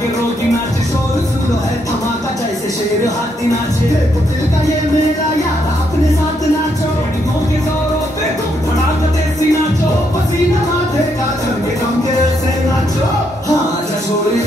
के रोटी नाचे, शोर सुन लो है धमाका जैसे शेर हाथी नाचे। दिल का ये मेरा यार अपने साथ नाचो। रेडियो के जोरों पे तुम धड़ाक देसी नाचो। पसीना माथे का जम के से नाचो। हाँ जा छोरे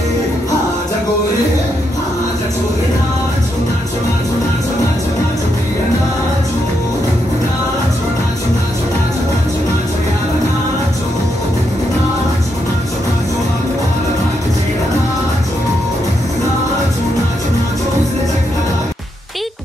हाँ जा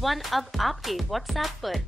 वन अब आपके व्हाट्सएप पर।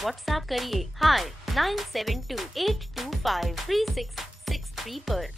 व्हाट्सएप करिए hi nine seven two eight two five three six six three पर।